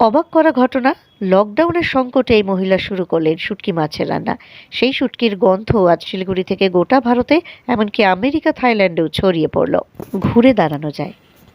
অবাক করা ঘটনা লকডাউনের সংকটে এই মহিলা শুরু করলেন শুটকি মাছের রান্না। সেই শুটকির গন্ধ আজ শিলিগুড়ি থেকে গোটা ভারতে, এমনকি আমেরিকা, থাইল্যান্ডেও ছড়িয়ে পড়ল। ঘুরে দাঁড়ানো যায়।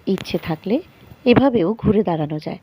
ইচ্ছে থাকলে এভাবেও ঘুরে দাঁড়ানো যায়।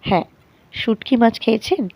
হ্যাঁ শুটকি মাছ খেয়েছেন?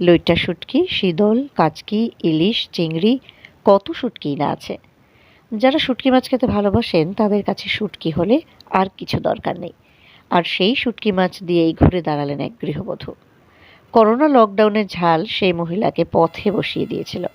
লইট্টা শুটকি শীদল কাচকি, ইলিশ, চিংড়ি, কত শুটকি না আছে। যারা শুটকি মাছ খেতে ভালোবাসেন, তাদের কাছে শুটকি হলে আর কিছু দরকার নেই। আর সেই শুটকি মাছ দিয়েই ঘুরে দাঁড়ালেন এক গৃহবধূ। করোনা লকডাউনের ঝাল সেই মহিলাকে পথে বসিয়ে দিয়েছিল।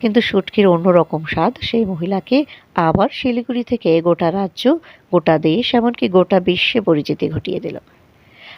কিন্তু শুটকির অন্যরকম স্বাদ সেই মহিলাকে আবার শিলিগুড়ি থেকে গোটা রাজ্য, গোটা দেশ, এমনকি গোটা বিশ্বে পরিচিতি ঘটিয়ে দিল।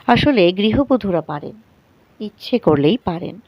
আসলে গৃহবধূরা পারেন। ইচ্ছে করলেই পারেন।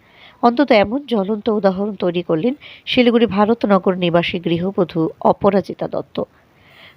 অন্তত এমন জ্বলন্ত উদাহরণ তৈরি করলেন শিলিগুড়ি ভারতনগর নিবাসী গৃহবধূ অপরাজিতা দত্ত।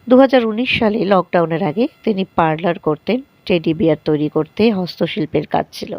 দু হাজার উনিশ সালে লকডাউনের আগে তিনি পার্লার করতেন টেডি বিয়ার তৈরি করতে হস্তশিল্পের কাজ ছিল।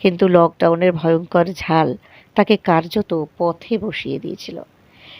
কিন্তু লকডাউনের ভয়ঙ্কর ঝাল তাকে কার্যত পথে বসিয়ে দিয়েছিল।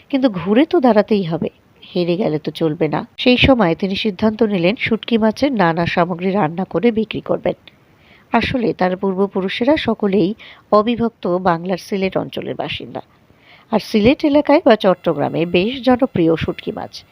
কিন্তু ঘুরে তো দাঁড়াতেই হবে, হেরে গেলে তো চলবে না। সেই সময় তিনি সিদ্ধান্ত নিলেন, শুটকি মাছের নানা সামগ্রী রান্না করে বিক্রি করবেন। আসলে তার পূর্বপুরুষেরা সকলেই অবিভক্ত বাংলার সিলেট অঞ্চলের বাসিন্দা। আর সিলেট এলাকায় বা চট্টগ্রামে বেশ জনপ্রিয় শুটকি মাছ।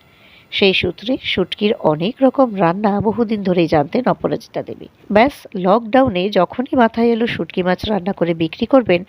সেই সূত্রে শুটকির অনেক রকম রান্না বহুদিন ধরেই জানতেন অপরাজিতা দেবী। ব্যাস লকডাউনে যখনই মাথায় এলো শুটকি মাছ রান্না করে বিক্রি করবেন,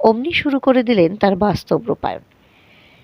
অমনি শুরু করে দিলেন তার বাস্তব রূপায়ণ।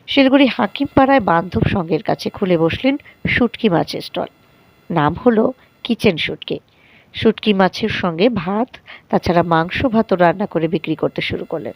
শিলিগুড়ি হাকিমপাড়ায় বান্ধব সঙ্গের কাছে খুলে বসলেন শুটকি মাছের স্টল। নাম হলো কিচেন শুটকি। শুটকি মাছের সঙ্গে ভাত, তাছাড়া মাংস ভাতও রান্না করে বিক্রি করতে শুরু করলেন।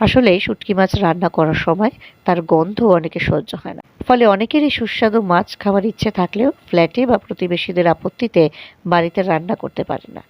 আসলে শুটকি মাছ রান্না করার সময় তার গন্ধ অনেকে সহ্য হয় না। ফলে অনেকেরই সুস্বাদু মাছ খাওয়ার ইচ্ছে থাকলেও ফ্ল্যাটে বা প্রতিবেশীদের আপত্তিতে বাড়িতে রান্না করতে পারে না।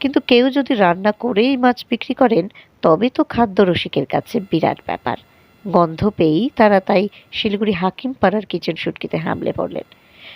কিন্তু কেউ যদি রান্না করেই মাছ বিক্রি করেন, তবে তো খাদ্য রসিকের কাছে বিরাট ব্যাপার। গন্ধ পেয়েই তারা তাই শিলিগুড়ি হাকিম পাড়ার কিচেন শুটকিতে হামলে পড়লেন।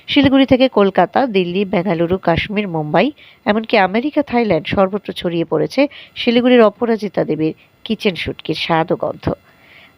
শিলিগুড়ি থেকে কলকাতা, দিল্লি, বেঙ্গালুরু, কাশ্মীর, মুম্বাই, এমনকি আমেরিকা, থাইল্যান্ড সর্বত্র ছড়িয়ে পড়েছে শিলিগুড়ির অপরাজিতা দেবীর কিচেন শুটকির স্বাদ ও গন্ধ।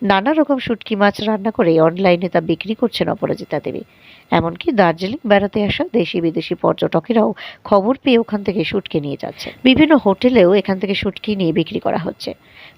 নানা রকম শুটকি মাছ রান্না করে অনলাইনে তা বিক্রি করছেন অপরাজিতা দেবী। এমনকি দার্জিলিং বেড়াতে আসা দেশি বিদেশি পর্যটকেরাও খবর পেয়ে ওখান থেকে শুটকি নিয়ে যাচ্ছে বিভিন্ন হোটেলেও এখান থেকে শুটকি নিয়ে বিক্রি করা হচ্ছে।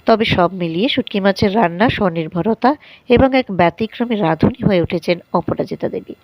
তবে সব মিলিয়ে শুটকি মাছের রান্না স্বনির্ভরতা এবং এক ব্যতিক্রমী রাঁধুনি হয়ে উঠেছেন অপরাজিতা দেবী।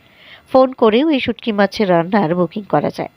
ফোন করেও এই শুটকি মাছের রান্নার বুকিং করা যায়।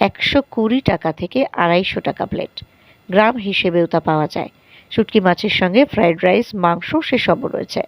একশো কুড়ি টাকা থেকে আড়াইশো টাকা প্লেট। গ্রাম হিসেবেও তা পাওয়া যায়। শুটকি মাছের সঙ্গে ফ্রাইড রাইস মাংস সেসবও রয়েছে।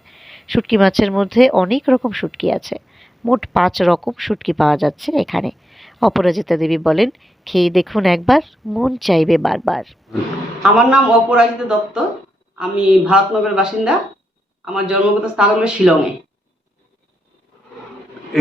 শুটকি মাছের মধ্যে অনেক রকম শুটকি আছে। মোট পাঁচ রকম শুটকি পাওয়া যাচ্ছে এখানে। অপরাজিতা দেবী বলেন খেয়ে দেখুন একবার মন চাইবে বারবার। আমার নাম অপরাজিতা দত্ত। আমি ভারতনগরের বাসিন্দা। আমার জন্মগত স্থান হলো শিলংয়ে।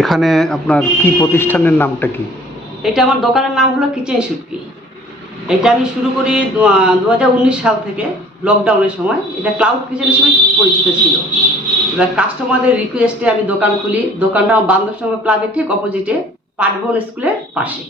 এখানে আপনার কি প্রতিষ্ঠানের নামটা কি? এটা আমার দোকানের নাম হলো কিচেন শুটকি। এটা আমি শুরু করি দু সাল থেকে লকডাউনের সময়। এটা ক্লাউড কিচেন হিসেবে পরিচিত ছিল। এবার কাস্টমারদের রিকোয়েস্টে আমি দোকান খুলি। দোকানটা আমার বান্ধব সঙ্গে ক্লাবের ঠিক অপোজিটে পাটবন স্কুলের পাশে।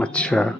আচ্ছা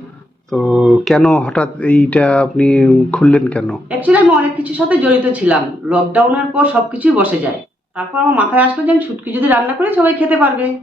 তো কেন হঠাৎ এইটা আপনি খুললেন কেন? অ্যাকচুয়ালি আমি অনেক কিছুর সাথে জড়িত ছিলাম। লকডাউনের পর সব কিছুই বসে যায়। তারপর আমার মাথায় আসলো যে আমি ছুটকি যদি রান্না করি সবাই খেতে পারবে।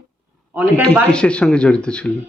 অনেকের কি- বাড়ি কিসের সঙ্গে জড়িত ছিল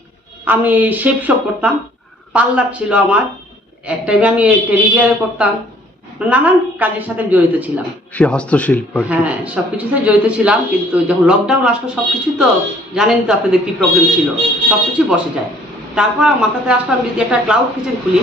আমি শেপ শপ করতাম। পার্লার ছিল আমার। এক টাইমে আমি টেলিভিয়ারে করতাম। নানান কাজের সাথে জড়িত ছিলাম। সে হস্তশিল্প হ্যাঁ সব কিছুতে জড়িত ছিলাম কিন্তু যখন লকডাউন আসলো সব কিছু তো জানেন তো আপনাদের কী প্রবলেম ছিল। সব কিছুই বসে যায়। তারপর আমার মাথাতে আসলাম যদি একটা ক্লাউড কিচেন খুলি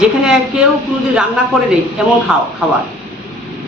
যেখানে কেউ কোনোদিন রান্না করে নেই এমন খাও খাবার।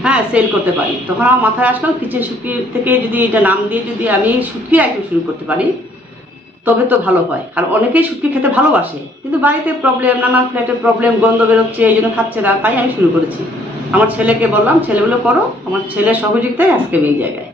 হ্যাঁ সেল করতে পারি। তখন আমার মাথায় আসলো কিচেন শুটকি থেকে যদি এটা নাম দিয়ে যদি আমি শুটকি আইটেম শুরু করতে পারি তবে তো ভালো হয়। কারণ অনেকেই শুটকি খেতে ভালোবাসে। কিন্তু বাড়িতে প্রবলেম নানান ফ্ল্যাটে প্রবলেম গন্ধ বেরোচ্ছে এই জন্য খাচ্ছে না। তাই আমি শুরু করেছি। আমার ছেলেকে বললাম ছেলেগুলো করো আমার ছেলের সহযোগিতায় আজকে এই জায়গায়।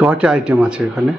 কয়টা আইটেম আছে এখানে?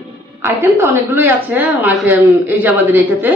আইটেম তো অনেকগুলোই আছে। এই যে আমাদের এটাতে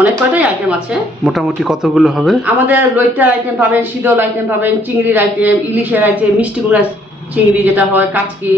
অনেক কয়টাই আইটেম আছে। মোটামুটি কতগুলো হবে? আমাদের লইটার আইটেম পাবেন শীতল আইটেম পাবেন চিংড়ির আইটেম ইলিশের আইটেম মিষ্টি কুমড়া চিংড়ি যেটা হয় কাচকি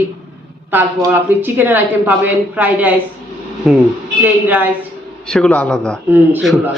তারপর আপনি চিকেনের আইটেম পাবেন ফ্রাইড রাইস হুম। প্লেন রাইস সেগুলো আলাদা।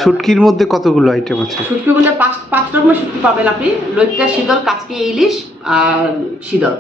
শুটকির মধ্যে কতগুলো আইটেম আছে? শুটকির মধ্যে পাঁচ পাঁচ রকমের শুটকি পাবেন আপনি। লইট্টা শীতল কাচকি ইলিশ আর শীতল।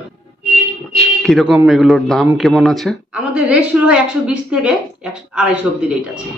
কীরকম এগুলোর দাম কেমন আছে? আমাদের রেট শুরু হয় একশো বিশ থেকে আড়াইশো অব্দি রেট আছে।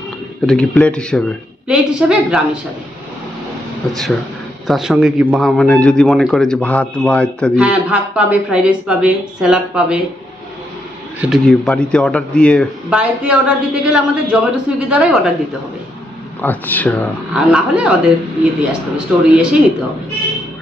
এটা কি প্লেট হিসেবে? প্লেট হিসাবে গ্রাম হিসাবে। আচ্ছা তার সঙ্গে কি মানে যদি মনে করে যে ভাত বা ইত্যাদি হ্যাঁ ভাত পাবে ফ্রাইড রাইস পাবে স্যালাড পাবে। সেটা কি বাড়িতে অর্ডার দিয়ে? বাড়িতে অর্ডার দিতে গেলে আমাদের জোম্যাটো সুইগি দ্বারাই অর্ডার দিতে হবে। আচ্ছা। আর না হলে আমাদের ইয়ে দিয়ে আসতে হবে স্টোরে এসেই নিতে হবে।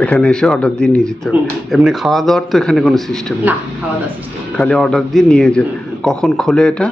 এখানে এসে অর্ডার দিয়ে নিয়ে যেতে হবে। এমনি খাওয়া দাওয়ার তো এখানে কোনো সিস্টেম না নেই খাওয়া দাওয়া সিস্টেম খালি অর্ডার দিয়ে নিয়ে যে কখন খোলে এটা?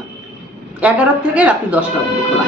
এগারো থেকে রাত্রি দশটা অবধি খোলা।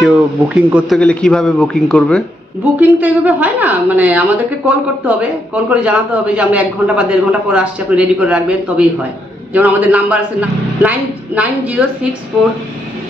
কেউ বুকিং করতে গেলে কীভাবে বুকিং করবে? বুকিং তো এইভাবে হয় না মানে আমাদেরকে কল করতে হবে কল করে জানাতে হবে যে আমরা এক ঘণ্টা বা দেড় ঘণ্টা পরে আসছি আপনি রেডি করে রাখবেন তবেই হয়। যেমন আমাদের নাম্বার আছে nine nine zero six four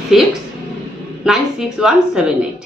six nine six one seven eight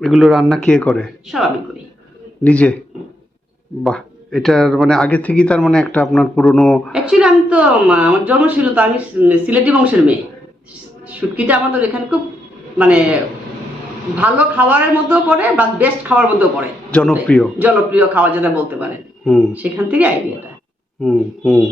এগুলো রান্না কে করে? সব আমি করি। নিজে? বাহ এটার মানে আগে থেকেই তার মানে একটা আপনার পুরনো অ্যাকচুয়ালি আমি তো আমার জন্ম ছিল তো আমি সিলেটি বংশের মেয়ে। শুটকিটা আমাদের এখানে খুব মানে ভালো খাবারের মধ্যেও পড়ে বা বেস্ট খাবার মধ্যেও পড়ে। জনপ্রিয়। জনপ্রিয় খাবার যেটা বলতে পারেন। হুম। সেখান থেকে আইডিয়াটা হুম হুম।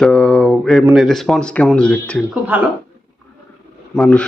তো এর মানে রেসপন্স কেমন দেখছেন? খুব ভালো। মানুষ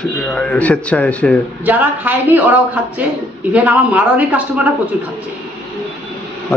স্বেচ্ছায় এসে যারা খায়নি ওরাও খাচ্ছে। ইভেন আমার মারোয়ারি কাস্টমাররা প্রচুর খাচ্ছে।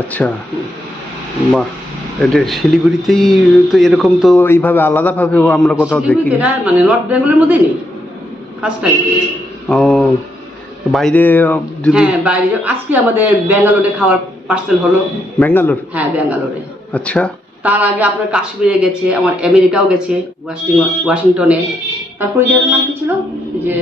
আচ্ছা। বাহ। এটা শিলিগুড়িতেই তো এরকম তো এইভাবে আলাদাভাবে আমরা কোথাও দেখি শিলিগুড়িতে না, মানে নর্থ বেঙ্গলের মধ্যেই নেই। ফার্স্ট টাইম ও বাইরে যদি হ্যাঁ বাইরে। আজকে আমাদের ব্যাঙ্গালোরে খাওয়ার পার্সেল হলো। ব্যাঙ্গালোর? হ্যাঁ ব্যাঙ্গালোরে। আচ্ছা। তার আগে আপনার কাশ্মীরে গেছে আমার আমেরিকাও গেছে ওয়াশিং ওয়াশিংটনে। তারপর ওই জায়গার নাম কি ছিল? যে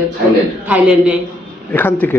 থাইল্যান্ডে। এখান থেকে?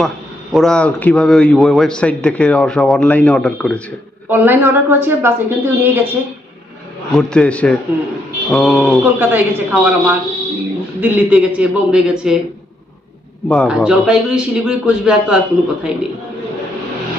বাহ ওরা কীভাবে ওই ওয়েবসাইট দেখে সব অনলাইনে অর্ডার করেছে? অনলাইনে অর্ডার করেছে প্লাস এখান থেকেও নিয়ে গেছে। ঘুরতে এসে? ও। কলকাতায় গেছে খাওয়ার আমার দিল্লিতে গেছে বোম্বে গেছে। বাহ বাহ বাহ। জলপাইগুড়ি শিলিগুড়ি কোচবিহার তো আর কোনো কথাই নেই।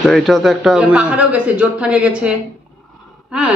তো এটা তো একটা পাহাড়েও গেছে জোরথাঙে গেছে। হ্যাঁ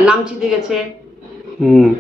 গেছে। হুম।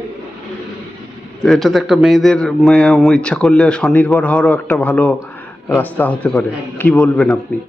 এটা তো একটা মেয়েদের মানে ইচ্ছা করলে স্বনির্ভর হওয়ারও একটা ভালো রাস্তা হতে পারে। কি বলবেন আপনি?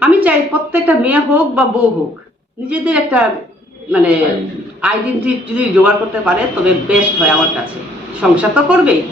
আমি চাই প্রত্যেকটা মেয়ে হোক বা বউ হোক নিজেদের একটা মানে আইডেন্টি যদি জোগাড় করতে পারে তবে বেস্ট হয় আমার কাছে। সংসার তো করবেই।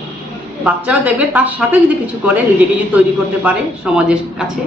বাচ্চারা দেখবে তার সাথে যদি কিছু করে নিজেকে যদি তৈরি করতে পারে সমাজের কাছে।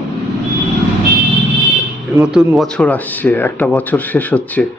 নতুন বছর আসছে একটা বছর শেষ হচ্ছে।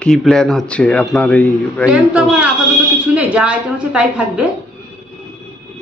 কি প্ল্যান হচ্ছে আপনার এই প্ল্যান তো আমার আপাতত কিছু নেই যা আইটেম আছে তাই থাকবে।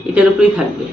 এটার উপরেই থাকবে।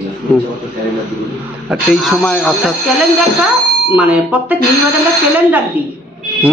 আর এই সময় অর্থাৎ ক্যালেন্ডারটা মানে প্রত্যেক আমরা ক্যালেন্ডার দিই?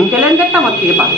ক্যালেন্ডারটা আমার থেকে পাবে।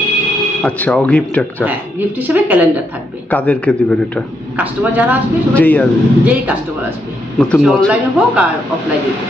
আচ্ছা ও গিফট একটা। হ্যাঁ গিফট হিসেবে ক্যালেন্ডার থাকবে। কাদেরকে দিবেন এটা? কাস্টমার যারা আসবে যেই আসবে। যেই কাস্টমার আসবে। নতুন। অনলাইনে হোক আর অফলাইনে হোক।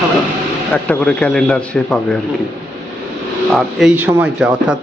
সবাই। একটা করে ক্যালেন্ডার সে পাবে আর কি। আর এই সময়টা অর্থাৎ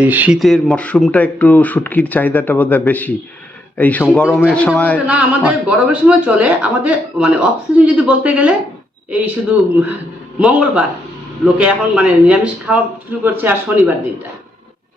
এই শীতের মরশুমটা একটু শুটকির চাহিদাটা বোধহয় বেশি। এই সব গরমের সময় না আমাদের গরমের সময় চলে আমাদের মানে অক্সিজেন যদি বলতে গেলে এই শুধু মঙ্গলবার। লোকে এখন মানে নিরামিষ খাওয়া শুরু করছে আর শনিবার দিনটা।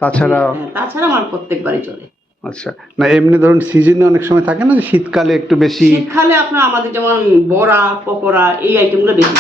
তাছাড়া হ্যাঁ, তাছাড়া আমার প্রত্যেকবারই চলে। আচ্ছা না এমনি ধরুন সিজনে অনেক সময় থাকে না শীতকালে একটু বেশি শীতকালে আপনার আমাদের যেমন বড়া পকোড়া এই আইটেমগুলো বেশি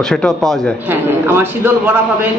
ও সেটাও পাওয়া যায়। হ্যাঁ হ্যাঁ। আমার শীতল বড়া পাবেন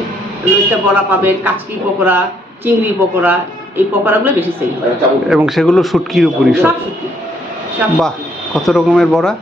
লইটা বড়া পাবেন কাচকি পকোড়া চিংড়ি পকোড়া এই পকোড়াগুলো বেশি সেল হয়। এবং সেগুলো শুটকির উপরই সব বাহ কত রকমের বড়া?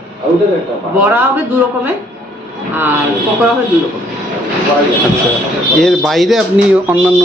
বড়া হবে দু রকমের আর পকোড়া হবে দু রকমের। আচ্ছা। এর বাইরে আপনি অন্যান্য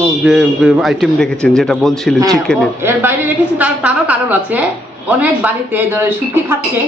আইটেম রেখেছেন যেটা বলছিলেন হ্যাঁ, চিকেনের এর। বাইরে রেখেছি তার তারও কারণ আছে। অনেক বাড়িতে ধরে শুটকি খাচ্ছে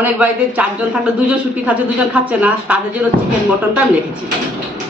অনেক বাড়িতে চারজন থাকলে দুজন শুটকি খাচ্ছে দুজন খাচ্ছে না। তাদের জন্য চিকেন মটনটা আমি রেখেছি।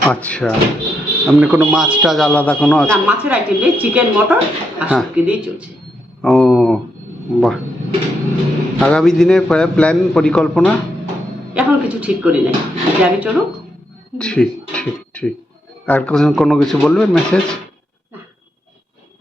আচ্ছা। আপনি কোনো মাছ টাছ আলাদা কোনো না মাছের আইটেম নেই চিকেন মটন আর হ্যাঁ। শুটকি দিয়েই চলছে। ও বাহ। আগামী দিনের প্ল্যান পরিকল্পনা? এখন কিছু ঠিক করি নাই। যে আগে চলুক। ঠিক ঠিক ঠিক। আর কোনো- কোনো কিছু বলবেন message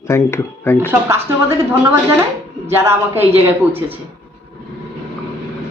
thank you thank you সব কাস্টমারদেরকে ধন্যবাদ জানাই যারা আমাকে এই জায়গায় পৌঁছেছে।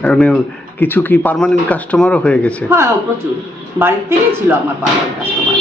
মানে কিছু কি পার্মানেন্ট কাস্টমারও হয়ে গেছে? হ্যাঁ প্রচুর। বাড়ির থেকেই ছিল আমার পাড়ার কাস্টমার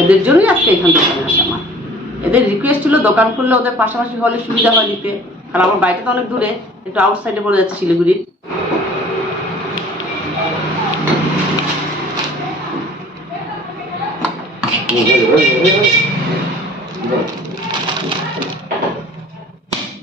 এদের জন্যই আজকে এখান দোকানে আসা আমার এদের রিকোয়েস্ট ছিল দোকান খুললে ওদের পাশাপাশি হলে সুবিধা হয় দিতে। কারণ আমার বাড়িটা তো অনেক দূরে একটু আউটসাইডে পড়ে যাচ্ছে শিলিগুড়ি।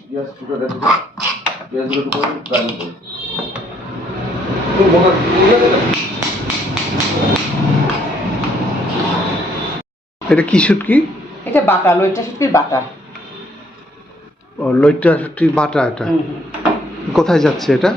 পেঁয়াজ দেখো পেঁয়াজগুলো একটু করে এটা কি শুটকি? এটা বাটা লইটা শুটকির বাটা। ও লইট্টা শুটকির বাটা এটা। কোথায় যাচ্ছে এটা?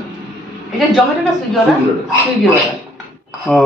এটা জমেটো না সুইগি ওরা সুইগি ওরা। সুইগি ওরা ও।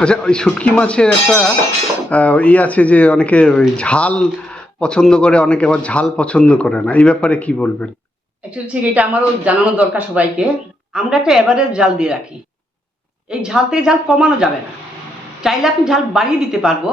আচ্ছা ওই শুটকি মাছের একটা ই আছে যে অনেকে ঝাল পছন্দ করে, অনেকে আবার ঝাল পছন্দ করে না। এই ব্যাপারে কি বলবেন? অ্যাকচুয়ালি ঠিক, এটা আমারও জানানো দরকার সবাইকে। আমরা একটা এভারেজ ঝাল দিয়ে রাখি। এই ঝাল থেকে ঝাল কমানো যাবে না। চাইলে আপনি ঝাল বাড়িয়ে দিতে পারব।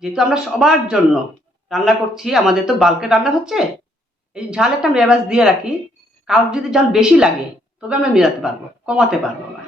যেহেতু আমরা সবার জন্য রান্না করছি, আমাদের তো বাল্কে রান্না হচ্ছে। এই ঝাল একটা আমরা এভারেজ দিয়ে রাখি। কারোর যদি ঝাল বেশি লাগে, তবে আমরা মেলাতে পারব, কমাতে পারব না।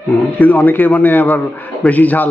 হুম, কিন্তু অনেকে মানে আবার বেশি ঝাল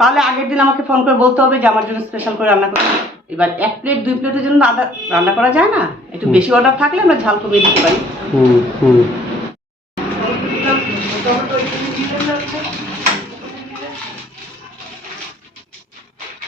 তাহলে আগের দিন আমাকে ফোন করে বলতে হবে যে আমার জন্য স্পেশাল করে রান্না করতে এবার এক প্লেট দুই প্লেটের জন্য আদা রান্না করা যায় না? একটু বেশি অর্ডার থাকলে আমরা ঝাল কমিয়ে দিতে পারি। হুম হুম।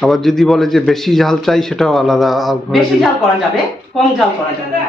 আবার যদি বলে যে বেশি ঝাল চাই সেটাও আলাদা বেশি ঝাল করা যাবে কম ঝাল করা যাবে। না